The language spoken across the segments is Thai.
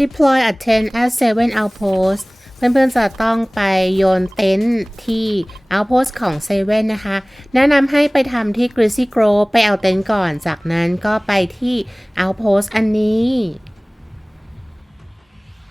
deploy a tent at seven outpost เพื่อนๆจะต้องไปโยนเต็นท์ที่ outpost ของเซเว่นนะคะ แนะนำให้ไปทำที่ Greasy Grove ไปเอาเต็นท์ก่อน จากนั้นก็ไปที่ outpost อันนี้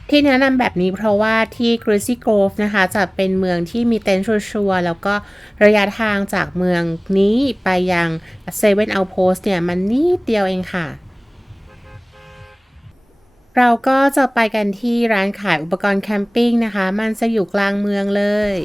ที่แนะนำแบบนี้เพราะว่าที่ Greasy Grove นะคะ จะเป็นเมืองที่มีเต็นท์ชัวร์แล้วก็ระยะทางจากเมืองนี้ไปยัง Seven Outpost เนี่ย มันนิดเดียวเองค่ะ เราก็จะไปกันที่ร้านขายอุปกรณ์แคมปิ้งนะคะ มันจะอยู่กลางเมืองเลย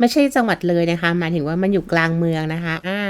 ไม่ใช่จังหวัดเลยนะคะ หมายถึงว่ามันอยู่กลางเมืองนะคะอ่า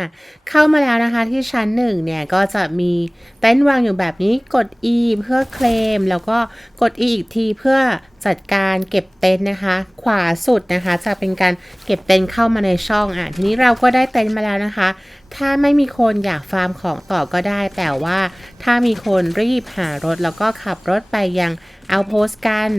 เข้ามาแล้วนะคะที่ชั้นหนึ่งเนี่ยก็จะมีเต็นท์วางอยู่แบบนี้กด E เพื่อเคลม แล้วก็กด E อีกทีเพื่อจัดการเก็บเต็นท์นะคะ ขวาสุดนะคะ จะเป็นการเก็บเต็นท์เข้ามาในช่องอะทีนี้เราก็ได้เต็นท์มาแล้วนะคะ ถ้าไม่มีคนอยากฟาร์มของต่อก็ได้ แต่ว่าถ้ามีคนรีบหารถแล้วก็ขับรถไปยังเอาโพสกัน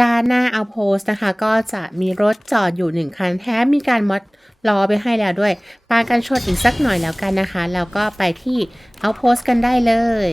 ด้านหน้าเอาโพสนะคะ ก็จะมีรถจอดอยู่หนึ่งคันแถมมีการมดล้อไปให้แล้วด้วย ปากันชนอีกสักหน่อยแล้วกันนะคะ แล้วก็ไปที่เอาโพสกันได้เลย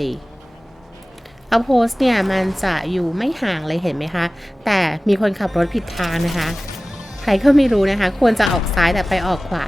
เอาโพสเนี่ยมันจะอยู่ไม่ห่างเลยเห็นไหมคะ แต่มีคนขับรถผิดทางนะคะ ใครก็ไม่รู้นะคะ ควรจะออกซ้ายแต่ไปออกขวา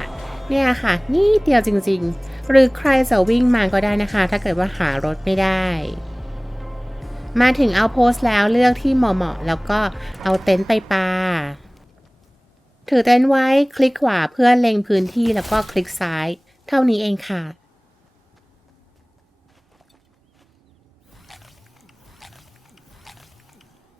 เนี่ยค่ะ นี่เดียวจริงๆ หรือใครจะวิ่งมาก็ได้นะคะ ถ้าเกิดว่าหารถไม่ได้ มาถึงเอาโพสแล้วเลือกที่เหมาะๆแล้วก็เอาเต็นท์ไปปาถือเต็นท์ไว้คลิกขวาเพื่อเล็งพื้นที่แล้วก็คลิกซ้าย เท่านี้เองค่ะ